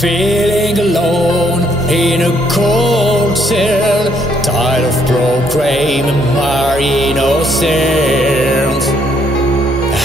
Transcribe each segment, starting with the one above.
Feeling alone in a cold cell, tired of proclaiming my innocence.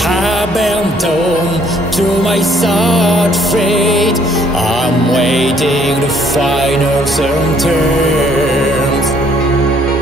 Abandoned to my sad fate, I'm waiting the final sentence.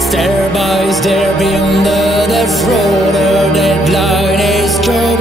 Stare by stare beyond the death road, the deadline is coming.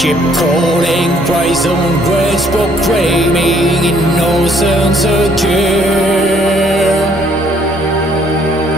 Keep calling Christ on grace, proclaiming innocence again.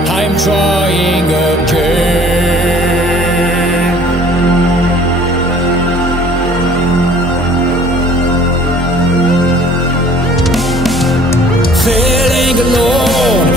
I'm trying again.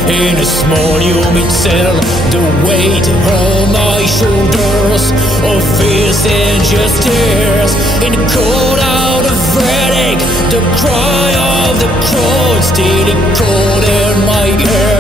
In a small humid cell, the weight on my shoulders of fears and just tears. In the cold out of verdict, the cry of the crowd still echoed in my head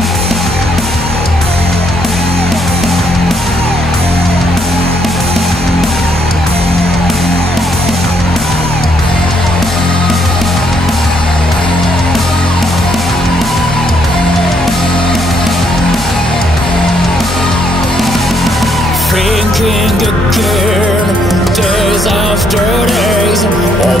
Thinking again, days after days of all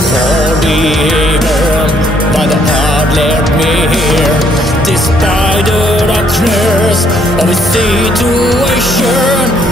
behavior, but the heart led me here. Despite the darkness of a situation,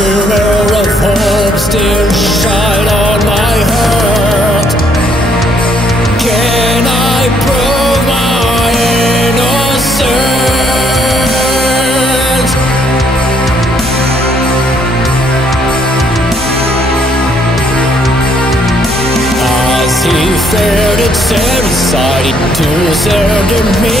he felt it set decided to desert me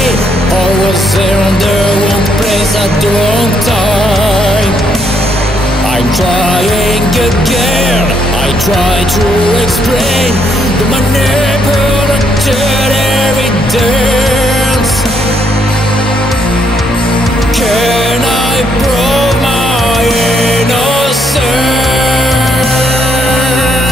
Or was there on the wrong place at the wrong time I'm trying again I try to explain. The manipulated evidence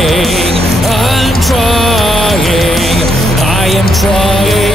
trying, I'm trying, I am trying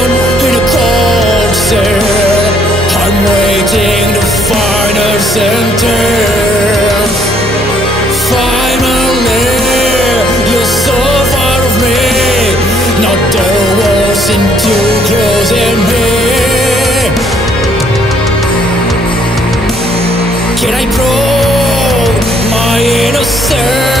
Can I prove my innocence?